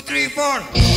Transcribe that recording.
two, three, four.